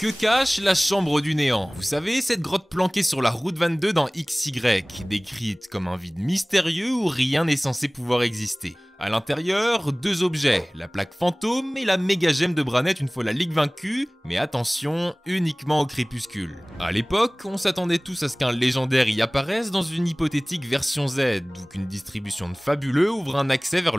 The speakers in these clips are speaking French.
Que cache la chambre du néant? Vous savez, cette grotte planquée sur la route 22 dans XY, décrite comme un vide mystérieux où rien n'est censé pouvoir exister. À l'intérieur, deux objets, la plaque fantôme et la méga gemme de Branette une fois la ligue vaincue, mais attention, uniquement au crépuscule. À l'époque, on s'attendait tous à ce qu'un légendaire y apparaisse dans une hypothétique version Z, ou qu'une distribution de fabuleux ouvre un accès vers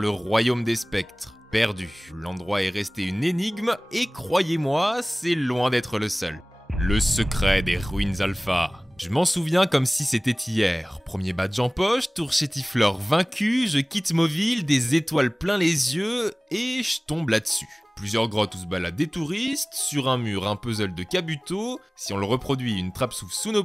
le royaume des spectres. Perdu, l'endroit est resté une énigme, et croyez-moi, c'est loin d'être le seul. Le secret des ruines alpha. Je m'en souviens comme si c'était hier. Premier badge en poche, tour chétiflore vaincu, je quitte Mauville, des étoiles plein les yeux, et je tombe là-dessus. Plusieurs grottes où se baladent des touristes, sur un mur un puzzle de Kabuto, si on le reproduit une trappe souffle sous nos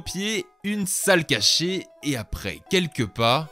pieds, une salle cachée, et après quelques pas...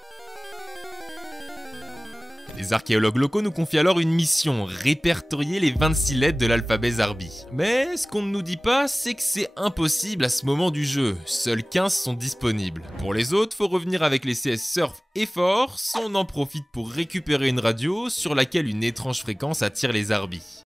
Les archéologues locaux nous confient alors une mission, répertorier les 26 lettres de l'alphabet Zarbi. Mais ce qu'on ne nous dit pas, c'est que c'est impossible à ce moment du jeu, seuls 15 sont disponibles. Pour les autres, faut revenir avec les CS Surf et Force, on en profite pour récupérer une radio sur laquelle une étrange fréquence attire les Arbis.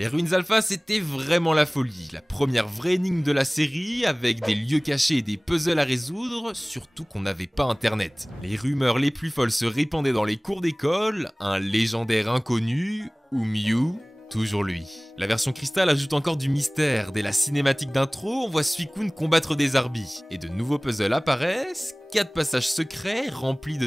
Les ruines alpha, c'était vraiment la folie, la première vraie énigme de la série, avec des lieux cachés et des puzzles à résoudre, surtout qu'on n'avait pas internet. Les rumeurs les plus folles se répandaient dans les cours d'école, un légendaire inconnu, ou Mew, toujours lui. La version cristal ajoute encore du mystère, dès la cinématique d'intro, on voit Suicune combattre des Arbis, et de nouveaux puzzles apparaissent, 4 passages secrets remplis de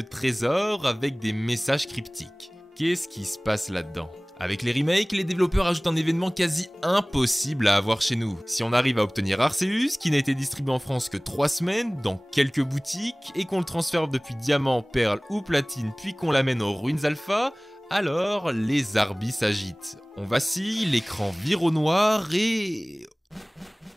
trésors avec des messages cryptiques. Qu'est-ce qui se passe là-dedans? Avec les remakes, les développeurs ajoutent un événement quasi impossible à avoir chez nous. Si on arrive à obtenir Arceus, qui n'a été distribué en France que 3 semaines, dans quelques boutiques, et qu'on le transfère depuis Diamant, Perle ou Platine, puis qu'on l'amène aux Ruines Alpha, alors les arbis s'agitent. On vacille, l'écran vire au noir et...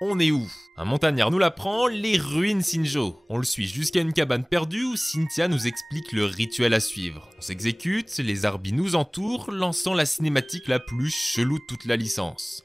On est où? Un montagnard nous l'apprend, les ruines Sinjo. On le suit jusqu'à une cabane perdue où Cynthia nous explique le rituel à suivre. On s'exécute, les arbis nous entourent, lançant la cinématique la plus chelou de toute la licence.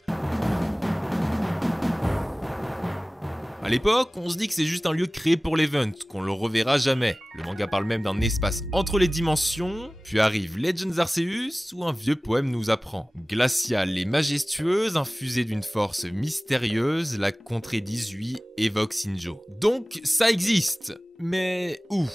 A l'époque, on se dit que c'est juste un lieu créé pour l'event, qu'on le reverra jamais. Le manga parle même d'un espace entre les dimensions, puis arrive Legends Arceus, où un vieux poème nous apprend. Glaciale et majestueuse, infusée d'une force mystérieuse, la contrée 18 évoque Sinjo. Donc, ça existe mais où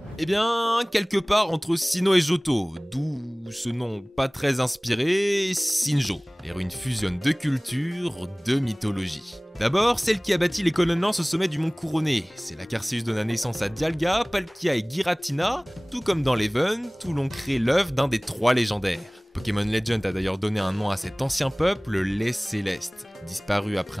Eh bien, quelque part entre Sino et Joto, d'où ce nom pas très inspiré, Sinjo. Les ruines fusionnent deux cultures, deux mythologies. D'abord, celle qui a bâti les colonnances au sommet du mont Couronné. C'est la Carceus donna naissance à Dialga, Palkia et Giratina, tout comme dans l'Even, où l'on crée l'œuvre d'un des trois légendaires. Pokémon Legend a d'ailleurs donné un nom à cet ancien peuple, les Célestes. Disparu après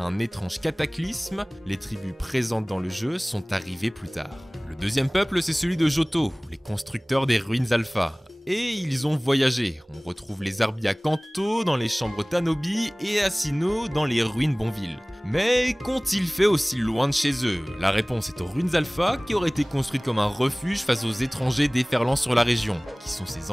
un étrange cataclysme, les tribus présentes dans le jeu sont arrivées plus tard. Le deuxième peuple, c'est celui de Johto, les constructeurs des ruines alpha et ils ont voyagé. On retrouve les Arbi à Kanto, dans les chambres Tanobi et à Sino dans les ruines Bonville. Mais qu'ont-ils fait aussi loin de chez eux? La réponse est aux ruines Alpha qui auraient été construites comme un refuge face aux étrangers déferlant sur la région. Qui sont ces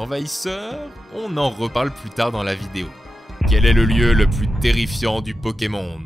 envahisseurs? On en reparle plus tard dans la vidéo. Quel est le lieu le plus terrifiant du Pokémon?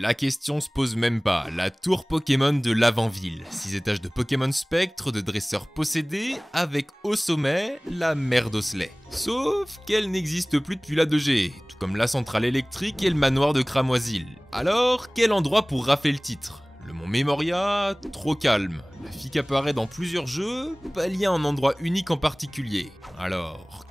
La question se pose même pas, la tour Pokémon de l'Avant-Ville, 6 étages de Pokémon Spectre, de dresseurs possédés, avec au sommet la mer d'Osley. Sauf qu'elle n'existe plus depuis la 2G, tout comme la centrale électrique et le manoir de Cramoisil. Alors, quel endroit pour rafler le titre? Le mont Memoria, trop calme. La fille apparaît dans plusieurs jeux, pas lié à un endroit unique en particulier. Alors,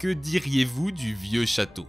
que diriez-vous du vieux château?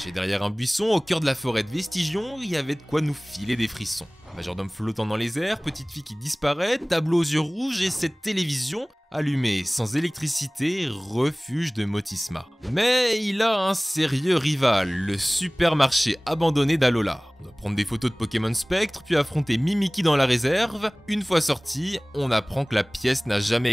Caché derrière un buisson, au cœur de la forêt de Vestigion, il y avait de quoi nous filer des frissons. Majordome flottant dans les airs, petite fille qui disparaît, tableau aux yeux rouges et cette télévision allumée sans électricité, refuge de Motisma. Mais il a un sérieux rival, le supermarché abandonné d'Alola. On doit prendre des photos de Pokémon Spectre, puis affronter Mimiki dans la réserve. Une fois sorti, on apprend que la pièce n'a jamais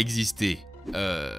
existé. Euh...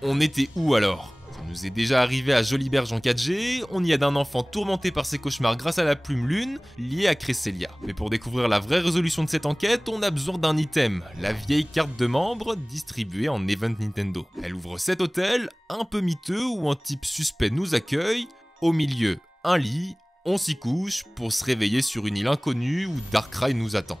On était où alors? Ça nous est déjà arrivé à Joliberge en 4G, on y aide un enfant tourmenté par ses cauchemars grâce à la plume lune, liée à Cresselia. Mais pour découvrir la vraie résolution de cette enquête, on a besoin d'un item, la vieille carte de membre distribuée en Event Nintendo. Elle ouvre cet hôtel, un peu miteux, où un type suspect nous accueille, au milieu, un lit, on s'y couche pour se réveiller sur une île inconnue où Darkrai nous attend.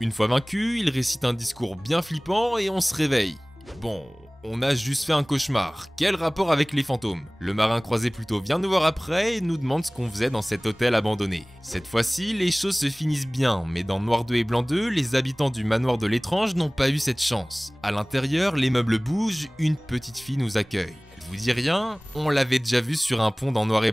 Une fois vaincu, il récite un discours bien flippant et on se réveille. Bon, on a juste fait un cauchemar. Quel rapport avec les fantômes? Le marin croisé plutôt vient nous voir après et nous demande ce qu'on faisait dans cet hôtel abandonné. Cette fois-ci, les choses se finissent bien, mais dans Noir 2 et Blanc 2, les habitants du manoir de l'étrange n'ont pas eu cette chance. À l'intérieur, les meubles bougent, une petite fille nous accueille. Vous dit rien On l'avait déjà vu sur un pont dans Noir et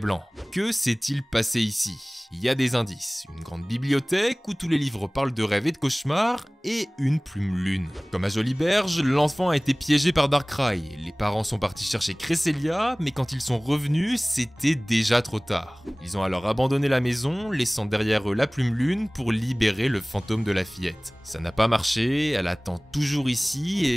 Blanc. Que s'est-il passé ici? Il y a des indices, une grande bibliothèque où tous les livres parlent de rêves et de cauchemars, et une plume lune. Comme à Jolie Berge, l'enfant a été piégé par Darkrai. Les parents sont partis chercher Cresselia, mais quand ils sont revenus, c'était déjà trop tard. Ils ont alors abandonné la maison, laissant derrière eux la plume lune pour libérer le fantôme de la fillette. Ça n'a pas marché, elle attend toujours ici et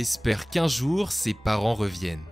espère qu'un jour ses parents reviennent.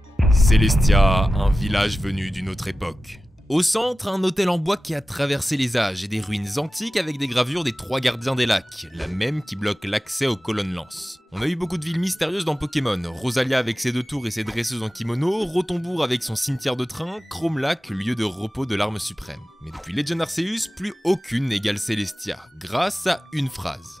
Célestia, un village venu d'une autre époque. Au centre, un hôtel en bois qui a traversé les âges et des ruines antiques avec des gravures des trois gardiens des lacs, la même qui bloque l'accès aux colonnes lance. On a eu beaucoup de villes mystérieuses dans Pokémon, Rosalia avec ses deux tours et ses dresseuses en kimono, Rotombourg avec son cimetière de train, Chrome Lac, lieu de repos de l'arme suprême. Mais depuis Legend Arceus, plus aucune n'égale Celestia, grâce à une phrase.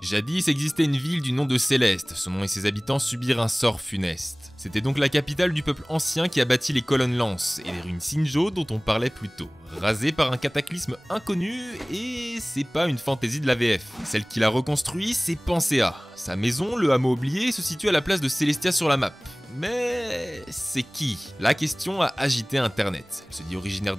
Jadis existait une ville du nom de Céleste, son nom et ses habitants subirent un sort funeste. C'était donc la capitale du peuple ancien qui a bâti les colonnes Lance et les ruines Sinjo dont on parlait plus tôt. Rasées par un cataclysme inconnu et c'est pas une fantaisie de la VF. Celle qui l'a reconstruit, c'est Pensea. Sa maison, le hameau oublié, se situe à la place de Celestia sur la map. Mais c'est qui? La question a agité internet. Elle se dit originaire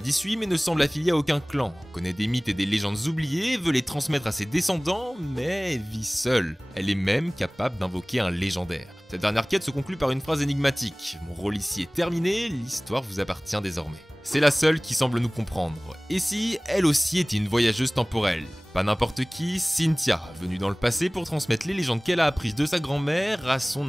d'Issui mais ne semble affiliée à aucun clan. Connaît des mythes et des légendes oubliées, veut les transmettre à ses descendants, mais vit seule. Elle est même capable d'invoquer un légendaire. Cette dernière quête se conclut par une phrase énigmatique. Mon rôle ici est terminé, l'histoire vous appartient désormais. C'est la seule qui semble nous comprendre. Et si, elle aussi était une voyageuse temporelle? Pas n'importe qui, Cynthia, venue dans le passé pour transmettre les légendes qu'elle a apprises de sa grand-mère à son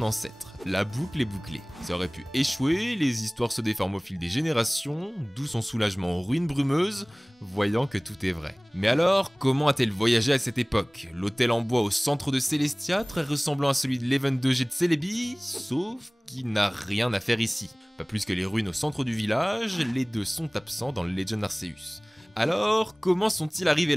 ancêtre. La boucle est bouclée. Ça aurait pu échouer, les histoires se déforment au fil des générations, d'où son soulagement aux ruines brumeuses, voyant que tout est vrai. Mais alors, comment a-t-elle voyagé à cette époque? L'hôtel en bois au centre de Celestia, très ressemblant à celui de l'Even 2G de Celebi, sauf qu'il n'a rien à faire ici. Pas plus que les ruines au centre du village, les deux sont absents dans le Legend Arceus. Alors, comment sont-ils arrivés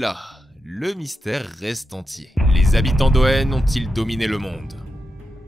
là? Le mystère reste entier. Les habitants d'Oen ont-ils dominé le monde?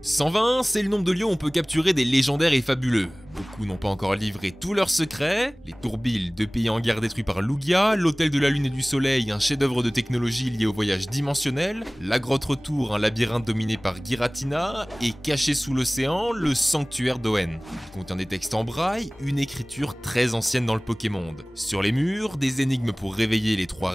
120, c'est le nombre de lieux où on peut capturer des légendaires et fabuleux. Beaucoup n'ont pas encore livré tous leurs secrets. Les Tourbilles, deux pays en guerre détruits par Lugia, l'Hôtel de la Lune et du Soleil, un chef-d'œuvre de technologie lié au voyage dimensionnel, la Grotte Retour, un labyrinthe dominé par Giratina, et caché sous l'océan, le Sanctuaire d'Oen. Il contient des textes en braille, une écriture très ancienne dans le Pokémon. Sur les murs, des énigmes pour réveiller les trois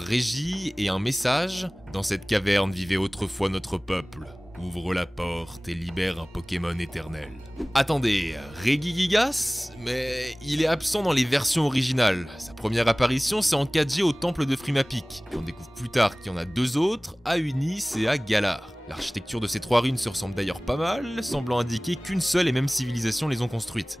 régies et un message Dans cette caverne vivait autrefois notre peuple. Ouvre la porte et libère un Pokémon éternel. Attendez, Regigigas? Mais il est absent dans les versions originales. Sa première apparition c'est en 4G au temple de Frimapic. On découvre plus tard qu'il y en a deux autres, à Unis et à Galar. L'architecture de ces trois ruines se ressemble d'ailleurs pas mal, semblant indiquer qu'une seule et même civilisation les ont construites.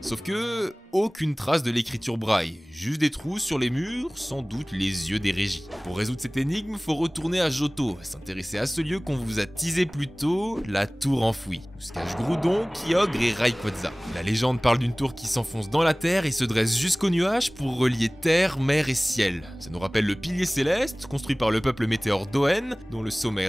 Sauf que, aucune trace de l'écriture braille, juste des trous sur les murs, sans doute les yeux des régies. Pour résoudre cette énigme, faut retourner à Johto, s'intéresser à ce lieu qu'on vous a teasé plus tôt, la tour enfouie, où se cachent Groudon, Kyogre et Rayquaza. La légende parle d'une tour qui s'enfonce dans la terre et se dresse jusqu'aux nuages pour relier terre, mer et ciel. Ça nous rappelle le pilier céleste, construit par le peuple météore d'Oen, dont le sommet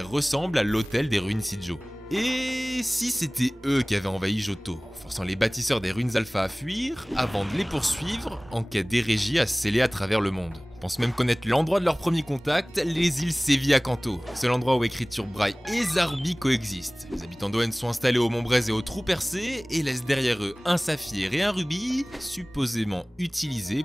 ressemble à l'hôtel des ruines Sijo. Et si c'était eux qui avaient envahi Johto, forçant les bâtisseurs des ruines alpha à fuir, avant de les poursuivre, en quête d'hérégie à sceller à travers le monde pense même connaître l'endroit de leur premier contact, les îles Séville à Kanto. C'est l'endroit où écriture braille et Zarbi coexistent. Les habitants d'Owen sont installés au Mont Braise et au Trou Percé et laissent derrière eux un saphir et un rubis, supposément utilisés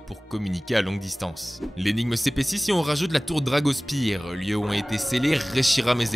pour communiquer à longue distance. L'énigme s'épaissit si on rajoute la tour Dragospire, lieu où ont été scellés Reshiram et.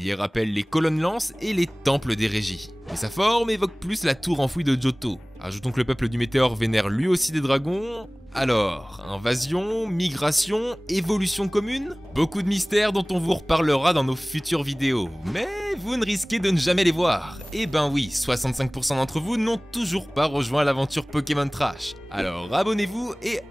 Piliers rappellent les colonnes lances et les temples des régies. Mais sa forme évoque plus la tour enfouie de Johto. Ajoutons que le peuple du météore vénère lui aussi des dragons, alors, invasion, migration, évolution commune? Beaucoup de mystères dont on vous reparlera dans nos futures vidéos, mais vous ne risquez de ne jamais les voir. Et eh ben oui, 65% d'entre vous n'ont toujours pas rejoint l'aventure Pokémon Trash. Alors abonnez-vous et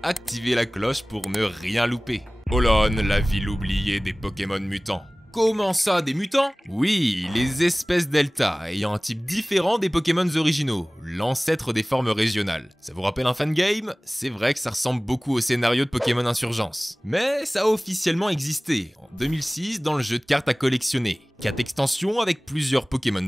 activez la cloche pour ne rien louper. Olon, la ville oubliée des Pokémon mutants. Comment ça, des mutants Oui, les espèces Delta, ayant un type différent des Pokémon originaux, l'ancêtre des formes régionales. Ça vous rappelle un fangame C'est vrai que ça ressemble beaucoup au scénario de Pokémon Insurgence. Mais ça a officiellement existé, en 2006, dans le jeu de cartes à collectionner. 4 extensions avec plusieurs Pokémon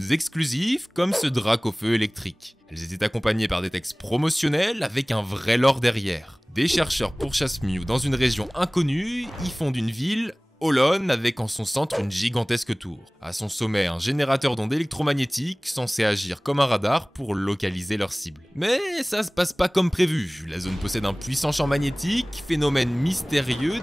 exclusifs, comme ce drac au feu électrique. Elles étaient accompagnées par des textes promotionnels avec un vrai lore derrière. Des chercheurs pourchassent Mew dans une région inconnue, y fondent une ville Olon avec en son centre une gigantesque tour. À son sommet, un générateur d'ondes électromagnétiques censé agir comme un radar pour localiser leur cible. Mais ça se passe pas comme prévu. La zone possède un puissant champ magnétique, phénomène mystérieux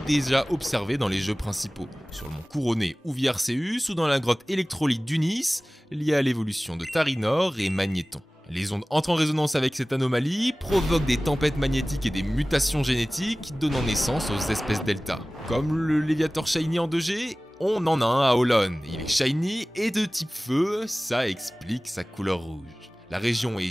déjà observé dans les jeux principaux. Sur le mont couronné ou Arceus ou dans la grotte électrolyte d'Unis, liée à l'évolution de Tarinor et Magnéton. Les ondes entrent en résonance avec cette anomalie, provoquent des tempêtes magnétiques et des mutations génétiques, donnant naissance aux espèces delta. Comme le Léviator Shiny en 2G, on en a un à Olon. Il est shiny et de type feu, ça explique sa couleur rouge. La région est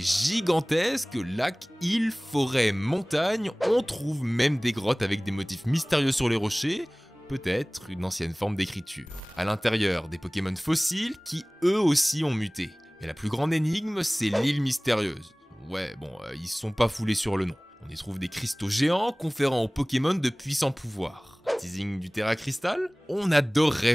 gigantesque, lacs, îles, forêts, montagnes, on trouve même des grottes avec des motifs mystérieux sur les rochers, peut-être une ancienne forme d'écriture. À l'intérieur, des Pokémon fossiles qui eux aussi ont muté. Mais la plus grande énigme, c'est l'île mystérieuse. Ouais, bon, euh, ils sont pas foulés sur le nom. On y trouve des cristaux géants conférant aux Pokémon de puissants pouvoirs. Teasing du Terra Crystal On adorerait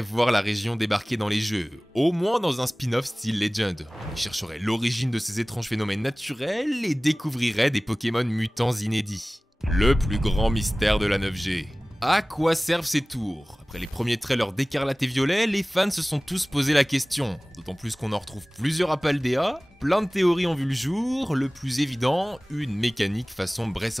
voir la région débarquer dans les jeux, au moins dans un spin-off style Legend. On y chercherait l'origine de ces étranges phénomènes naturels et découvrirait des Pokémon mutants inédits. Le plus grand mystère de la 9G. À quoi servent ces tours? Après les premiers trailers d'écarlate et violet, les fans se sont tous posé la question. D'autant plus qu'on en retrouve plusieurs à Paldea, plein de théories ont vu le jour, le plus évident, une mécanique façon Breath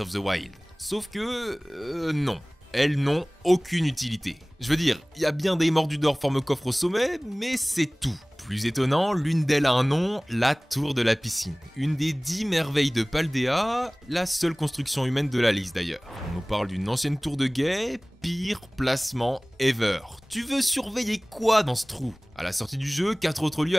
of the Wild. Sauf que... Euh, non. Elles n'ont aucune utilité. Je veux dire, il y a bien des Mordudor forme coffre au sommet, mais c'est tout. Plus étonnant, l'une d'elles a un nom, la Tour de la Piscine. Une des dix merveilles de Paldea, la seule construction humaine de la liste d'ailleurs. On nous parle d'une ancienne tour de guet, pire placement ever. Tu veux surveiller quoi dans ce trou? À la sortie du jeu, quatre autres lieux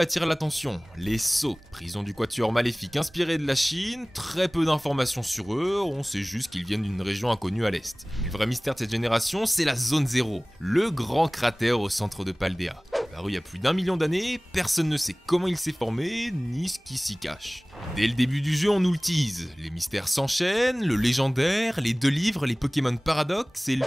attirent l'attention. Les Sceaux, prison du quatuor maléfique inspiré de la Chine, très peu d'informations sur eux, on sait juste qu'ils viennent d'une région inconnue à l'est. Le vrai mystère de cette génération, c'est la Zone Zéro, le grand cratère au centre de Paldea il y a plus d'un million d'années, personne ne sait comment il s'est formé, ni ce qui s'y cache. Dès le début du jeu, on nous le tease. Les mystères s'enchaînent, le légendaire, les deux livres, les Pokémon Paradox et le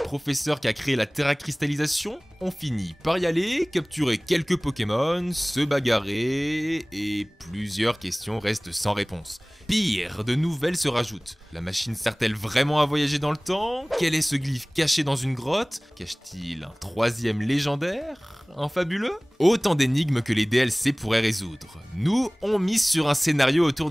professeur qui a créé la Terra Cristallisation. On finit par y aller, capturer quelques Pokémon, se bagarrer, et plusieurs questions restent sans réponse. Pire, de nouvelles se rajoutent. La machine sert-elle vraiment à voyager dans le temps? Quel est ce glyphe caché dans une grotte? Cache-t-il un troisième légendaire? Un fabuleux? Autant d'énigmes que les DLC pourraient résoudre. Nous, on mise sur un scénario autour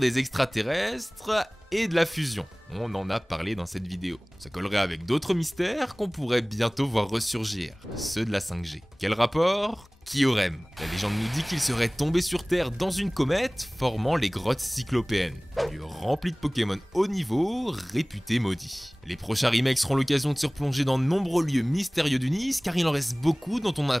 des extraterrestres et de la fusion. On en a parlé dans cette vidéo. Ça collerait avec d'autres mystères qu'on pourrait bientôt voir ressurgir, ceux de la 5G. Quel rapport Kyurem. La légende nous dit qu'il serait tombé sur Terre dans une comète, formant les grottes cyclopéennes. Lieu rempli de Pokémon haut niveau, réputé maudit. Les prochains remakes seront l'occasion de se replonger dans de nombreux lieux mystérieux du Nice, car il en reste beaucoup dont on n'a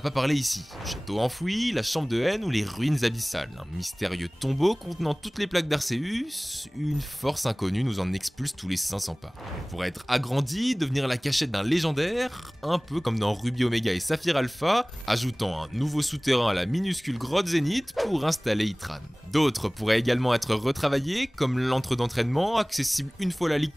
pas parlé ici. Château enfoui, la chambre de haine ou les ruines abyssales. Un mystérieux tombeau contenant toutes les plaques d'Arceus, une force inconnue nous en expulse tous les 500 pas. Elle pourrait être agrandie, devenir la cachette d'un légendaire, un peu comme dans Ruby Omega et Saphir Alpha, ajoutant un nouveau souterrain à la minuscule grotte Zénith pour installer Itran. D'autres pourraient également être retravaillés, comme l'entre d'entraînement, accessible une fois la ligue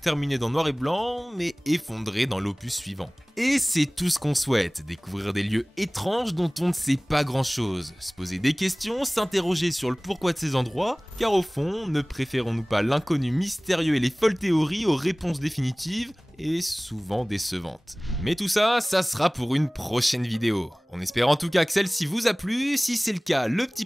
terminée dans noir et blanc, mais effondré dans l'opus suivant. Et c'est tout ce qu'on souhaite, découvrir des lieux étranges dont on ne sait pas grand chose, se poser des questions, s'interroger sur le pourquoi de ces endroits, car au fond, ne préférons-nous pas l'inconnu mystérieux et les folles théories aux réponses définitives et souvent décevantes. Mais tout ça, ça sera pour une prochaine vidéo. On espère en tout cas que celle-ci vous a plu, si c'est le cas, le petit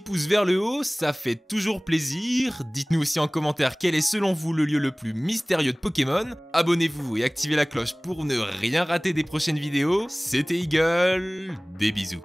pouce vers le haut, ça fait toujours plaisir. Dites-nous aussi en commentaire quel est selon vous le lieu le plus mystérieux de Pokémon. Abonnez-vous et activez la cloche pour ne rien rater des prochaines vidéos. C'était Eagle, des bisous.